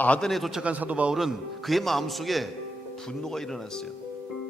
아덴에 도착한 사도 바울은 그의 마음속에 분노가 일어났어요.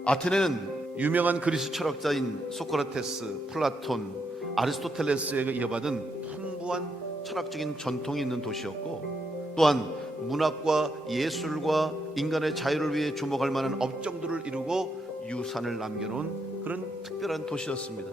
아테네는 유명한 그리스 철학자인 소크라테스, 플라톤, 아리스토텔레스에게 이어받은 풍부한 철학적인 전통이 있는 도시였고 또한 문학과 예술과 인간의 자유를 위해 주목할 만한 업종들을 이루고 유산을 남겨놓은 그런 특별한 도시였습니다.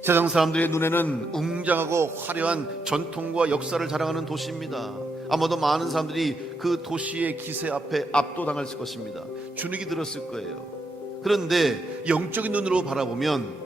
세상 사람들의 눈에는 웅장하고 화려한 전통과 역사를 자랑하는 도시입니다. 아마도 많은 사람들이 그 도시의 기세 앞에 압도당할 것입니다. 주눅이 들었을 거예요. 그런데 영적인 눈으로 바라보면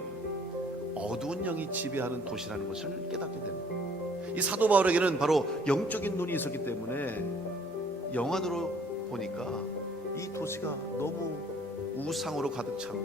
어두운 영이 지배하는 도시라는 것을 깨닫게 됩니다. 이 사도 바울에게는 바로 영적인 눈이 있었기 때문에 영안으로 보니까 이 도시가 너무 우상으로 가득 차고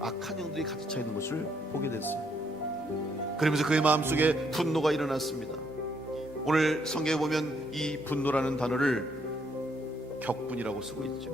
악한 영들이 가득 차 있는 것을 보게 됐어요. 그러면서 그의 마음속에 분노가 일어났습니다. 오늘 성경에 보면 이 분노라는 단어를 격분이라고 쓰고 있죠.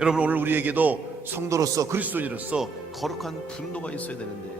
여러분 오늘 우리에게도 성도로서 그리스도인으로서 거룩한 분노가 있어야 되는데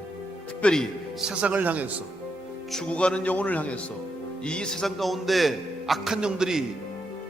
특별히 세상을 향해서 죽어가는 영혼을 향해서 이 세상 가운데 악한 영들이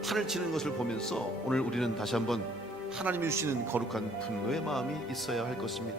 판을 치는 것을 보면서 오늘 우리는 다시 한번 하나님이 주시는 거룩한 분노의 마음이 있어야 할 것입니다.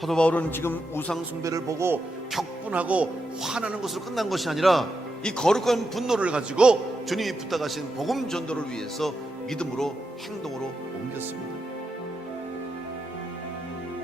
사도 바울은 지금 우상 숭배를 보고 격분하고 화나는 것으로 끝난 것이 아니라 이 거룩한 분노를 가지고 주님이 부탁하신 복음 전도를 위해서 믿음으로 행동으로 옮겼습니다.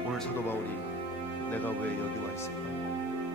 오늘 사도 바울이 내가 왜 여기 와 있을까?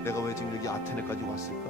내가 왜 지금 여기 아테네까지 왔을까?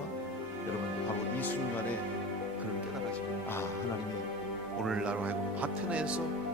여러분 바로 이 순간에 그는 깨달아지고 아 하나님이 오늘 나로 하여금 아테네에서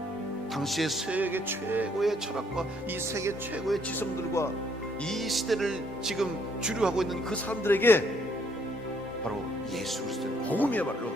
당시의 세계 최고의 철학과 이 세계 최고의 지성들과 이 시대를 지금 주류하고 있는 그 사람들에게 바로 예수 그리스도의 복음이야말로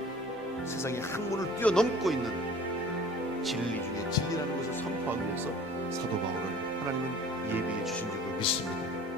세상의 학문을 뛰어넘고 있는 진리 중에 진리라는 것을 선포하기 위해서 사도 바울을 하나님은 예비해 주신 줄로 믿습니다.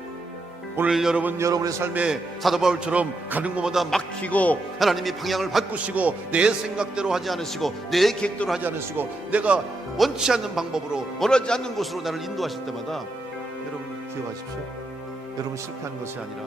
오늘 여러분 여러분의 삶에 사도 바울처럼 가는 곳마다 막히고 하나님이 방향을 바꾸시고 내 생각대로 하지 않으시고 내 계획대로 하지 않으시고 내가 원치 않는 방법으로 원하지 않는 곳으로 나를 인도하실 때마다 여러분 기억하십시오. 여러분 실패한 것이 아니라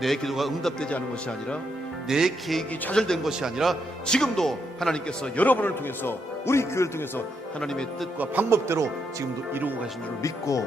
내 기도가 응답되지 않은 것이 아니라 내 계획이 좌절된 것이 아니라 지금도 하나님께서 여러분을 통해서 우리 교회를 통해서 하나님의 뜻과 방법대로 지금도 이루고 가신 줄을 믿고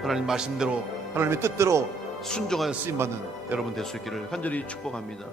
하나님 말씀대로 하나님의 뜻대로 순종하여 쓰임 받는 여러분 될 수 있기를 간절히 축복합니다.